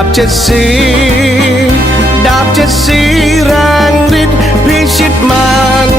าบเจ็ดสี ดาบเจ็ดสีแรงฤทธิ์พิชิตมัน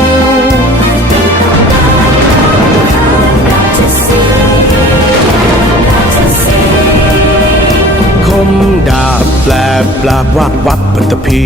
คมดาบแปลปราบวับวับปัตตภี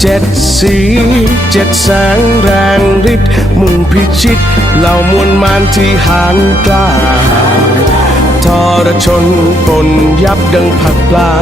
เจ็ดสีเจ็ดแสงแรงฤทธิ์มุ่งพิชิตเหล่ามวลมารที่หานกล้า ทรชนปนยับดังผักปลา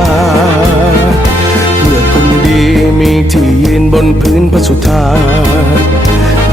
เพื่อคนดีมีที่ยืนบนพื้นพระสุธา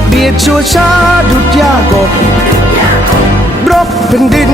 เบียดชั่วชาดุดยากบรบแผ่นดิน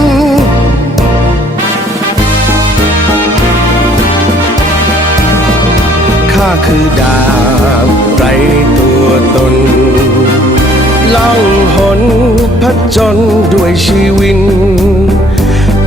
ข้าคือดาบไรตัวตน ล่องหนพัดจนด้วยชีวิน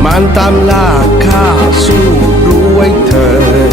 มานตามล่าข้าสู้รู้ไว้เถิด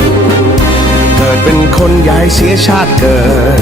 เกิดเป็นคนย้ายเสียชาติเกิด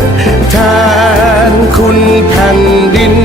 แทนคุณแผ่นดิน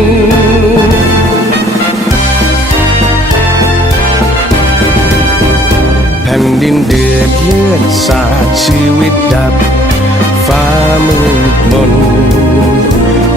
แผ่นดินเดือดเลือดสาดชีวิตดับ ฟ้ามืดมน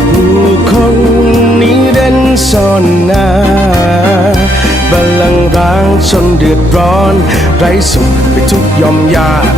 ผู้คนนี้เด่นซ่อนหน้า ชนเดือดร้อน ไร้สุขไปทุกยอมยาก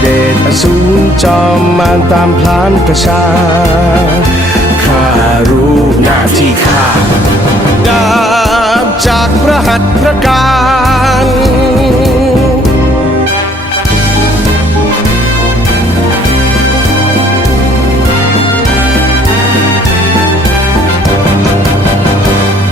เดชอสูรจอมมารตามพลานประชาข้ารู้หน้าที่ข้าดาบจากพระหัตถ์พระกา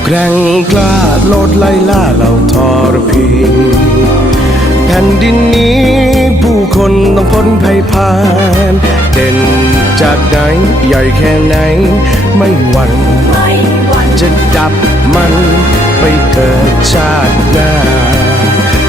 แกร่งกล้าโลดไล่ล่าเหล่าทรพีแผ่นดินนี้ผู้คนต้องพ้นภัยพานเด่นจากไหนใหญ่แค่ไหน ไม่หวั่นไม่หวันจะดับมันไปเกิดชาติหน้า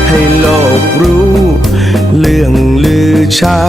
ให้โลกรู้เรื่องลือชา